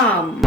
Пам!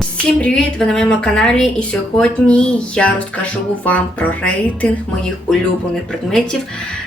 Всім привіт! Ви на моєму каналі і сьогодні я розкажу вам про рейтинг моїх улюблених предметів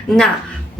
на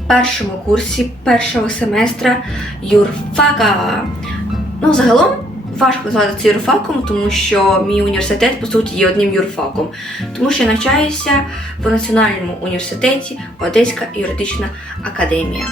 першому курсі першого семестра юрфака. Ну, загалом важко назвати це юрфаком, тому що мій університет по суті є одним юрфаком, тому що я навчаюся в Національному університеті Одеська юридична академія.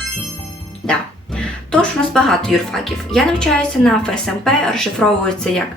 Тож у нас багато юрфаків. Я навчаюся на ФСМП, розшифровується як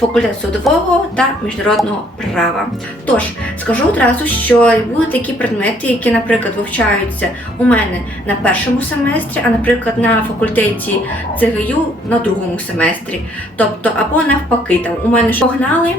факультет судового та міжнародного права. Тож скажу одразу, що будуть такі предмети, які, наприклад, вивчаються у мене на першому семестрі, а наприклад, на факультеті ЦГЮ на другому семестрі. Тобто, або навпаки, там у мене ж погнали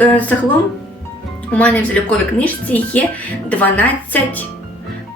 е, загалом. У мене в заліковій книжці є 12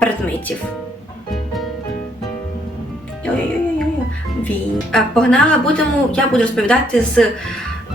предметів. Він. Е, Погнала, будемо, я буду розповідати з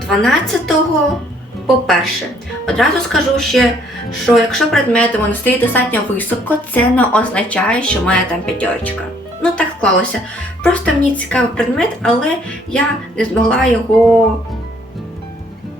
12 по перше. Одразу скажу ще, що якщо предмет мене стоїть достатньо високо, це не означає, що мене там п'ятерочка. Ну так склалося. Просто мені цікавий предмет, але я не змогла його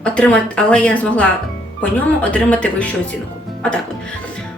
отримати, але я не змогла по ньому отримати вищу оцінку. Отак от.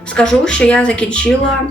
Скажу, що я закінчила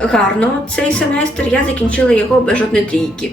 гарно цей семестр, я закінчила його без жодної трійки.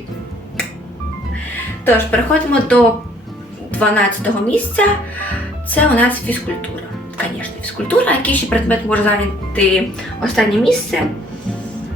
Тож, переходимо до 12-го місця. Це у нас фізкультура. Звісно, фізкультура, який ще предмет може зайняти останнє місце.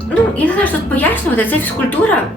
Ну, я не знаю, що тут пояснювати, це фізкультура.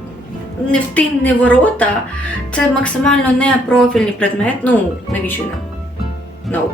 Не в тим, не ворота. Це максимально не профільний предмет. Ну, навіщо нам? Ну.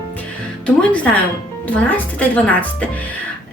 Тому я не знаю, 12 та 12.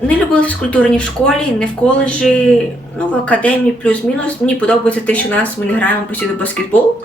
Не любила фізкультуру ні в школі, ні в коледжі, ну в академії плюс-мінус. Мені подобається те, що у нас ми не граємо постійно баскетбол.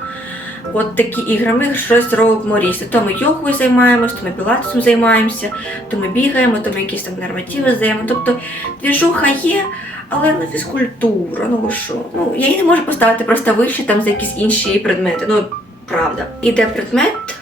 От такі ігри, ми щось робимо різне. То ми йогою займаємось, то ми пілатесом займаємося, то ми бігаємо, то ми якісь там нормативи здаємо. Тобто двіжуха є, але не фізкультура. Ну що? Ну я її не можу поставити просто вище там за якісь інші предмети. Ну правда. Іде предмет,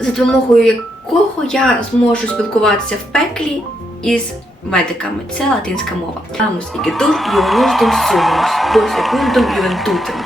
за допомогою якого я зможу спілкуватися в пеклі із медиками. Це латинська мова. Igitur iunusdum sumus, dos secundum juventutem.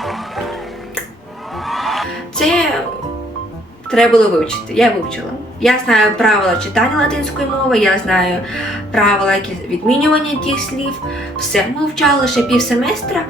Це треба було вивчити. Я вивчила. Я знаю правила читання латинської мови, я знаю правила відмінювання тих слів. Все, ми вивчали лише пів семестра,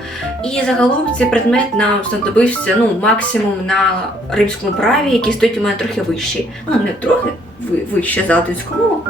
і загалом цей предмет нам знадобився ну, максимум на римському праві, який стоїть у мене трохи вищий. Ну, не трохи ви- вище за латинську мову.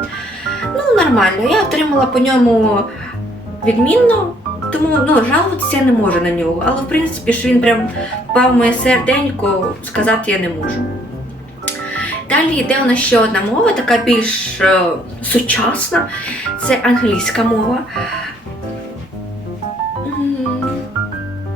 Ну, нормально. Я отримала по ньому відмінно, тому ну, жалуватися я не можу на нього. Але в принципі, що він прям впав моє серденько, сказати я не можу. Далі йде у нас ще одна мова, така більш е, сучасна. Це англійська мова.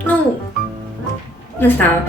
Ну, не знаю.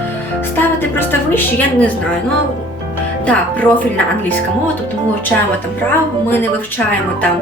Ставити просто вище, я не знаю. Ну, так, профільна англійська мова, тобто ми вивчаємо там право, ми не вивчаємо там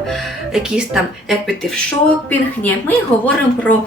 якісь там, як піти в шопінг. Ні, ми говоримо про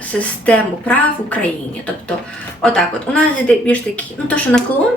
систему прав в Україні. Тобто, отак, от у нас йде більш такий, ну то що наклон,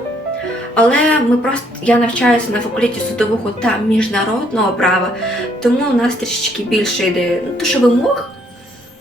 але ми просто я навчаюся на факультеті судового та міжнародного права, тому у нас трішечки більше йде, ну то що вимог,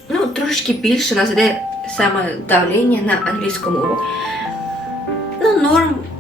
ну трошечки більше нас йде саме давлення на англійську мову.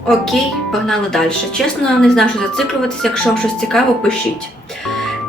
Окей, погнали далі. Чесно, не знаю, що зациклюватися, якщо вам щось цікаво, пишіть.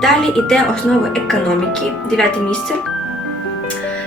Далі йде основи економіки, дев'яте місце.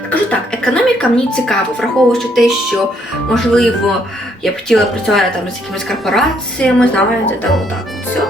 Скажу так, економіка мені цікава, враховуючи те, що можливо я б хотіла працювати там з якимись корпораціями, знаєте, там отак от все.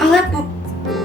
Але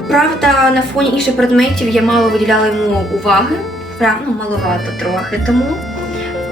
правда, на фоні інших предметів я мало виділяла йому уваги. Прям, ну, маловато трохи. Тому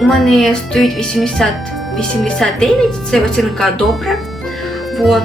у мене стоїть 80, 89, це оцінка добре. Вот.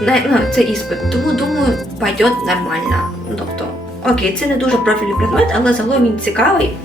Ну, це іспит. Тому думаю, пойдет нормально. Ну, Тобто, окей, це не дуже профільний предмет, але загалом він цікавий.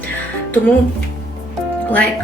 Тому лайк.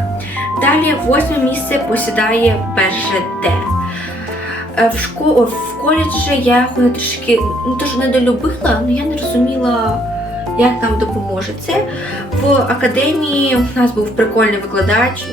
Далі восьме місце посідає БЖД. Е, В, шко... в коледжі я його трішки ну, теж недолюбила, але я не розуміла, як нам допоможе це. В академії у нас був прикольний викладач.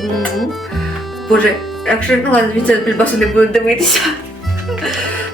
Боже, якщо ну ладно, він це більбасу не буде дивитися.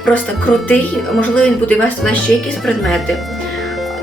Просто крутий, можливо, він буде вести в нас ще якісь предмети.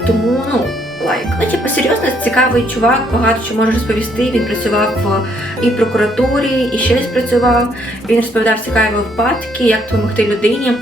Тому, ну, лайк. Ну, типу, серйозно, цікавий чувак, багато що може розповісти. Він працював в і прокуратурі, і ще десь працював. Він розповідав цікаві випадки, як допомогти людині.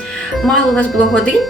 Мало у нас було годин,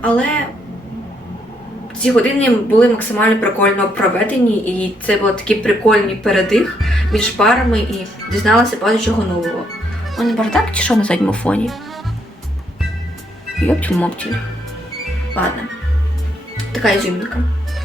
але ці години були максимально прикольно проведені, і це був такий прикольний передих між парами і дізналася багато чого нового. У мене бардак чи що на задньому фоні? Йоптю моптю. Ладно. Така ізюмінка.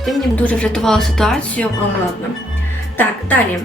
Ти мені дуже врятувала ситуацію, але ладно. Так, далі.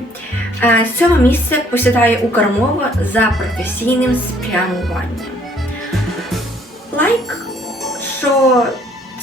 Е, Сьоме місце посідає Укрмова за професійним спрямуванням. Лайк, що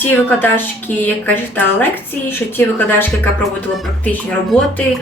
ті викладачки, яка читала лекції, що ті викладачки, яка проводила практичні роботи,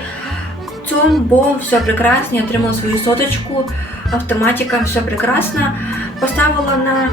цьому бом все прекрасно, отримала свою соточку, автоматика, все прекрасно. Поставила на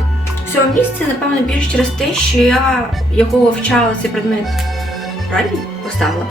цьому місці, напевно, більше через те, що я його вивчала цей предмет правильно поставила.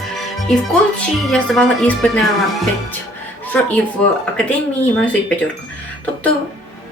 І в коледжі я здавала іспит на 5, що і в академії в мене стоїть п'ятерка. Тобто,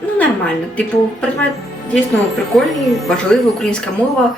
ну нормально. Типу, предмет дійсно прикольний, важливий, українська мова.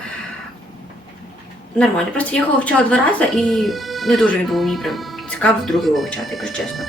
Нормально. Просто я його вивчала два рази і не дуже він був мені прям цікаво вдруге вивчати, якщо чесно.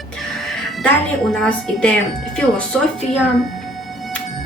Далі у нас іде філософія.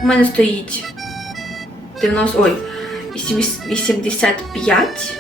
У мене стоїть 90, ой, 85.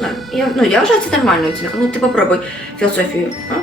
Ну, я, ну, я вважаю, це нормальна оцінка. Ну, ти попробуй філософію. А?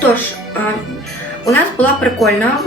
Тож, а, у нас була прикольна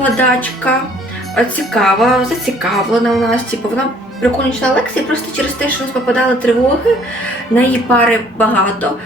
викладачка, цікава, зацікавлена у нас. Типу, вона прикольно читала лекції, просто через те, що нас попадали тривоги, на її пари багато.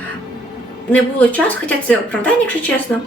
Не було часу, хоча це оправдання, якщо чесно.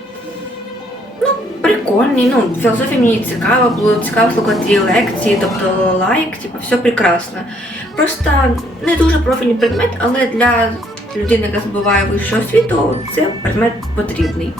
Ну, прикольний. Ну, філософія мені цікава, було цікаво слухати її лекції, тобто лайк, типу, все прекрасно. Просто не дуже профільний предмет, але для людини, яка здобуває вищу освіту, це предмет потрібний.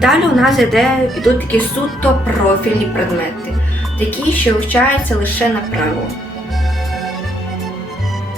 Далі у нас іде, йдуть такі суто профільні предмети, такі, що вивчаються лише направо.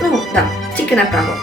Ну, так, да, тільки направо.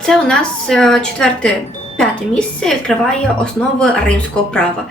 Це у нас е, четверте, п'яте місце відкриває основи римського права.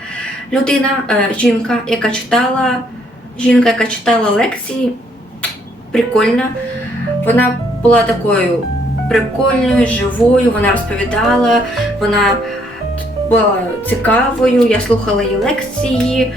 Людина, е, жінка, яка читала, жінка, яка читала лекції, прикольна. Вона була такою прикольною, живою, вона розповідала, вона була цікавою, я слухала її лекції.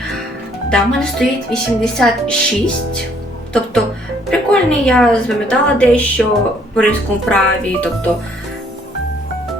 Да, в мене стоїть 86. Тобто прикольний, я запам'ятала дещо по римському праві, тобто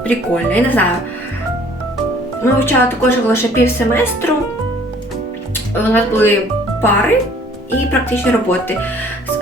прикольно, я не знаю. Ми вивчали також лише пів семестру. У нас були пари і практичні роботи.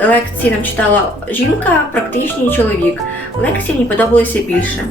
Лекції нам читала жінка, практичний чоловік. Лекції мені подобалися більше.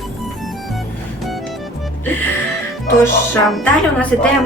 Тож, далі у нас іде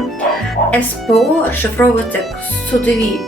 СПО, розшифровується судові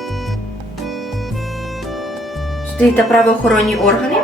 судові та правоохоронні органи.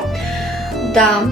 Да.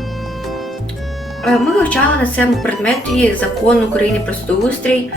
Е, Ми вивчали на цьому предметі закон України про судоустрій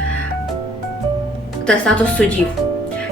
та статус суддів.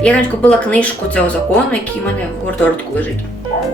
Я навіть купила книжку цього закону, який в мене в гуртожитку лежить.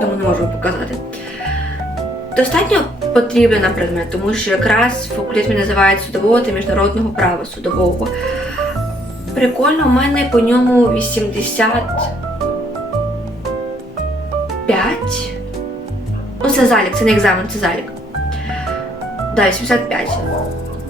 Тому не можу показати. Достатньо потрібен нам предмет, тому що якраз факультет він називають судового та міжнародного права судового. Прикольно, у мене по ньому 85. Ну, це залік, це не екзамен, це залік. Да, 85.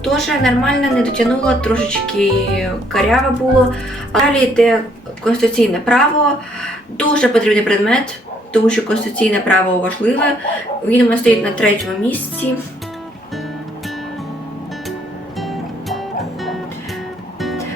Тоже нормально не дотягнула, трошечки каряве було. А Далі йде конституційне право, дуже потрібний предмет, тому що конституційне право важливе. Він у мене стоїть на третьому місці.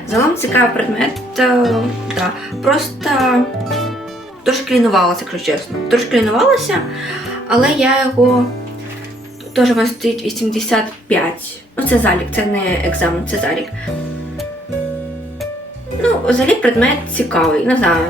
Загалом цікавий предмет. е, Да. Просто трошки лінувалася, якщо чесно. Трошки лінувалася, але я його теж у мене стоїть 85. Ну, це залік, це не екзамен, це залік. Ну, взагалі предмет цікавий, не знаю.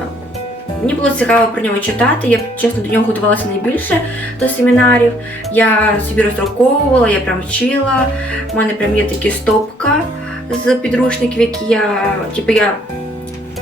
Мені було цікаво про нього читати. Я чесно до нього готувалася найбільше до семінарів. Я собі роздруковувала, я прям вчила. У мене прям є такі стопка з підручників, які я. Типу я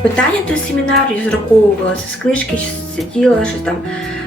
питання до семінару, я зроковувала з книжки, сиділа, щось там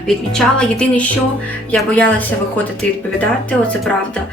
відмічала. Єдине, що я боялася виходити і відповідати, оце правда.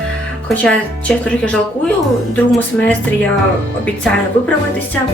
Хоча, чесно, трохи жалкую, в другому семестрі я обіцяю виправитися.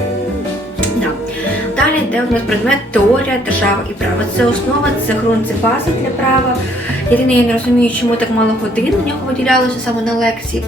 Да. Далі йде у нас предмет теорія, держава і право. Це основа, це ґрунт, це база для права. Єдине, я не розумію, чому так мало годин у нього виділялося саме на лекції.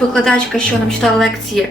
Викладачка, що нам читала лекції,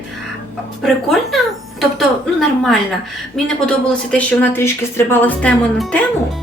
прикольна, тобто ну, нормальна. Мені не подобалося те, що вона трішки стрибала з теми на тему.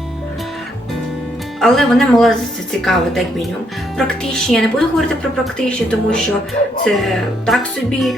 Але вона мала зацікавити, як мінімум. Практичні, я не буду говорити про практичні, тому що це так собі.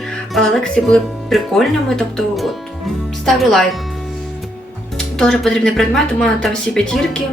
Лекції були прикольними, тобто от, ставлю лайк. Теж потрібний предмет, у мене там всі п'ятірки.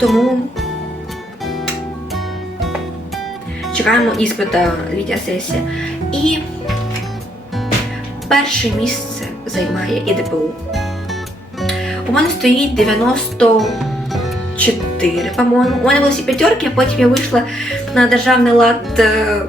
Тому чекаємо іспита літня сесія. І перше місце займає ІДПУ. У мене стоїть 94, по-моєму. У мене були всі п'ятерки, а потім я вийшла на державний лад е,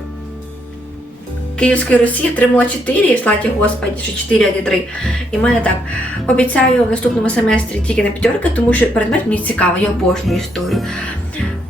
Київської Росії, отримала 4, слава Господі, що 4, а не 3. І в мене так. Обіцяю в наступному семестрі тільки на п'ятерка, тому що предмет мені цікавий, я обожнюю історію.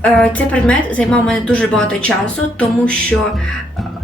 Е, Цей предмет займав мене дуже багато часу, тому що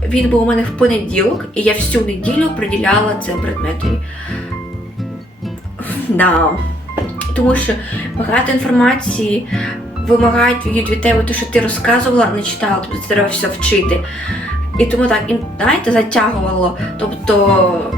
він був у мене в понеділок, і я всю неділю приділяла цьому предмету. Да. Тому що багато інформації вимагають від тебе те, що ти розказувала, не читала, тобто треба все вчити. І тому так, і, знаєте, затягувало. Тобто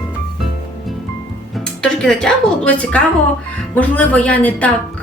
трошки затягувало, було цікаво. Можливо, я не так,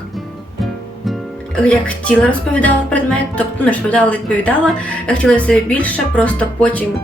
як хотіла розповідала предмет, тобто не розповідала, відповідала. Я хотіла себе більше, просто потім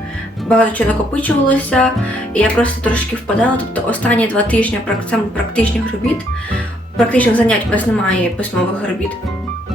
багато чого накопичувалося, і я просто трошки впадала. Тобто останні два тижні саме практичних робіт, практичних занять у нас немає письмових робіт,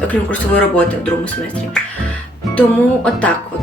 окрім курсової роботи в другому семестрі. Тому отак от.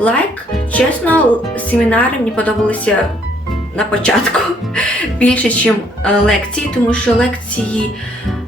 Лайк, чесно, семінари мені подобалися на початку більше, ніж лекції, тому що лекції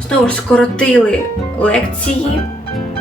знову ж скоротили лекції.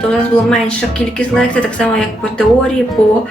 То у нас було менша кількість лекцій, так само як по теорії, по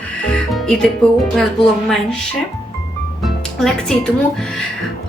ІДПУ у нас було менше лекцій, тому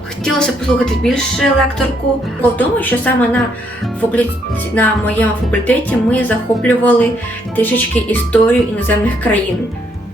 хотілося послухати більше лекторку. В тому, що саме на, факульті, на моєму факультеті ми захоплювали трішечки історію іноземних країн.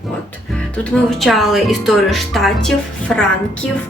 От. Тобто ми вивчали історію штатів, франків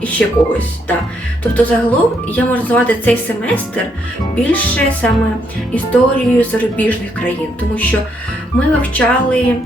і ще когось. Да. Тобто, загалом я можу назвати цей семестр більше саме історією зарубіжних країн, тому що ми вивчали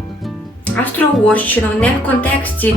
Австро-Угорщину не в контексті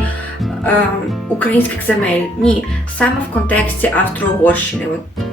е, українських земель, ні, саме в контексті Австро-Угорщини. От,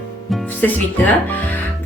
всесвітньо, да?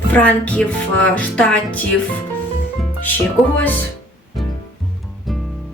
Франків, е, штатів, ще когось.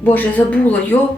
Боже, забула йо.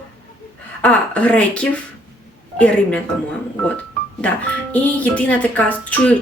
А, греків і римлян, по-моєму. От. Да. І єдина така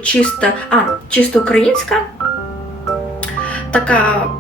чиста, а, чисто українська. Така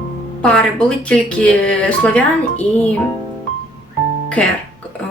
пари були тільки славян і кер. е,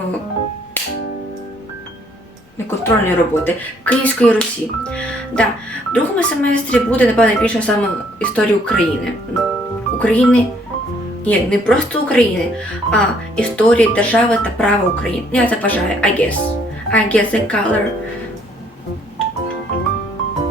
Неконтрольної роботи Київської Русі. Да. В другому семестрі буде, напевно, більше саме історії України. України ні, не просто України, а історії держави та права України. Я так вважаю, I guess. I guess the color.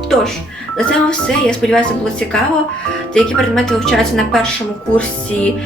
Тож, на цьому все. Я сподіваюся, було цікаво. Деякі предмети вивчаються на першому курсі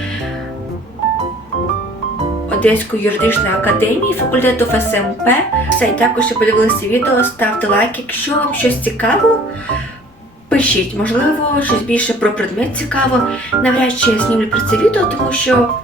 Одеської юридичної академії факультету ФСМП. Все, дякую, що подивилися відео. Ставте лайк, якщо вам щось цікаво. Пишіть, можливо, щось більше про предмет цікаво. Навряд чи я знімлю про це відео, тому що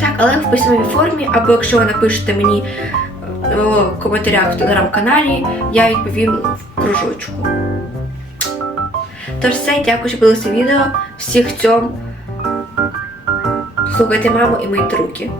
так, але в письмовій формі, або якщо ви напишете мені е, в коментарях в телеграм-каналі, я відповім в кружочку. Тож все, дякую, що подивилися відео. Всіх цьом. Слухайте маму і мийте руки.